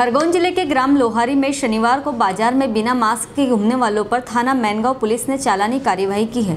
खरगोन ज़िले के ग्राम लोहारी में शनिवार को बाज़ार में बिना मास्क के घूमने वालों पर थाना मैनगांव पुलिस ने चालानी कार्यवाही की है।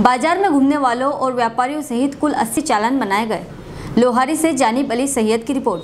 बाज़ार में घूमने वालों और व्यापारियों सहित कुल 80 चालान बनाए गए। लोहारी से जानिब अली सैयद की रिपोर्ट।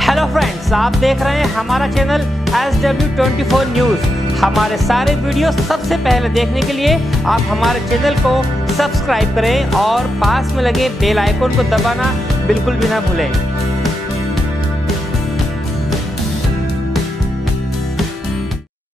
हेलो फ्रेंड्स आप देख रहे हैं हमारा channel S W twenty four news हमारे सारे वीडियो सबसे पहले देखने के लिए आप हमारे चैनल को सब्सक्राइब करें और पास में लगे बेल आइकोन को दबाना बिल्कुल भी ना भूलें।